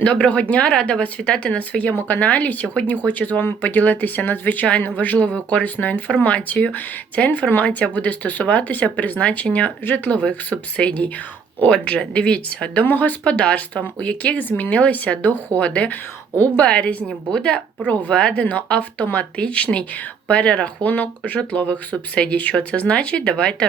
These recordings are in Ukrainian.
Доброго дня, рада вас вітати на своєму каналі. Сьогодні хочу з вами поділитися надзвичайно важливою корисною інформацією. Ця інформація буде стосуватися призначення житлових субсидій. Отже, дивіться, домогосподарствам, у яких змінилися доходи, у березні буде проведено автоматичний перерахунок житлових субсидій. Що це значить? Давайте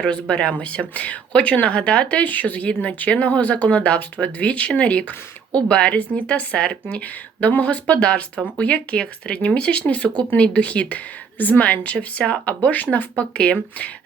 розберемося. Хочу нагадати, що згідно чинного законодавства двічі на рік у березні та серпні домогосподарствам, у яких середньомісячний сукупний дохід зменшився або ж навпаки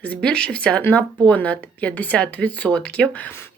збільшився на понад 50%,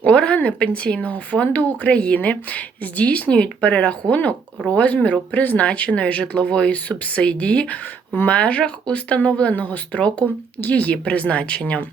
органи Пенсійного фонду України здійснюють перерахунок розміру призначеної житлової субсидії в межах установленого строку її призначення.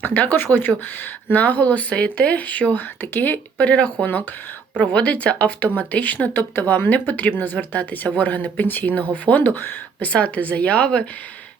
Також хочу наголосити, що такий перерахунок проводиться автоматично, тобто вам не потрібно звертатися в органи пенсійного фонду, писати заяви.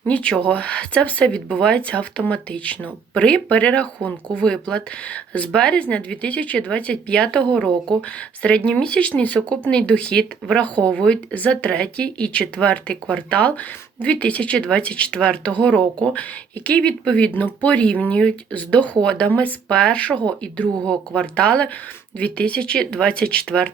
Нічого, це все відбувається автоматично. При перерахунку виплат з березня 2025 року середньомісячний сукупний дохід враховують за третій і четвертий квартал 2024 року, які відповідно порівнюють з доходами з першого і другого квартали 2024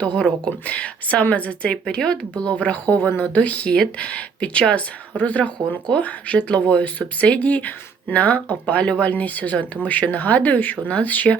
року. Саме за цей період було враховано дохід під час розрахунку житлової субсидії на опалювальний сезон, тому що нагадую, що у нас ще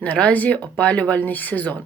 наразі опалювальний сезон.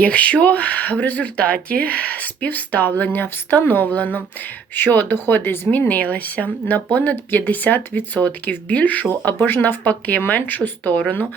Якщо в результаті співставлення встановлено, що доходи змінилися на понад 50% більшу або ж навпаки меншу сторону,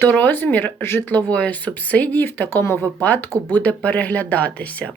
то розмір житлової субсидії в такому випадку буде переглядатися.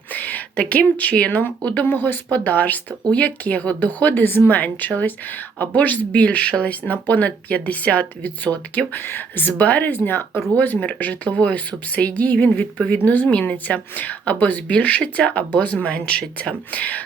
Таким чином, у домогосподарств, у яких доходи зменшились або ж збільшились на понад 50%, з березня розмір житлової субсидії він відповідно зміниться або збільшиться, або зменшиться.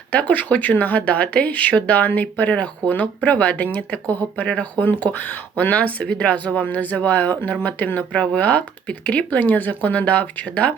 Також хочу нагадати, що даний перерахунок, проведення такого перерахунку, у нас відразу вам називаю нормативно-правий акт, підкріплення законодавче, да,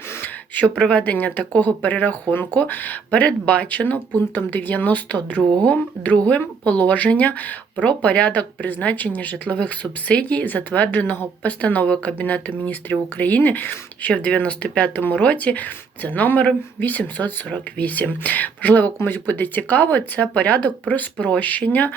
що проведення такого перерахунку передбачено пунктом 92 другим положення про порядок призначення житлових субсидій, затвердженого постановою Кабінету міністрів України ще в 95-му році. Це номер 848. Можливо, комусь буде цікаво, це порядок про спрощення.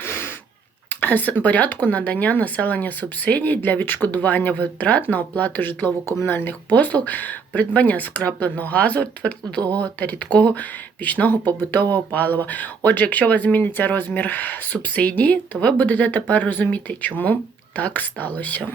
Порядку надання населення субсидій для відшкодування витрат на оплату житлово-комунальних послуг, придбання скрапленого газу, твердого та рідкого пічного побутового палива. Отже, якщо у вас зміниться розмір субсидії, то ви будете тепер розуміти, чому так сталося.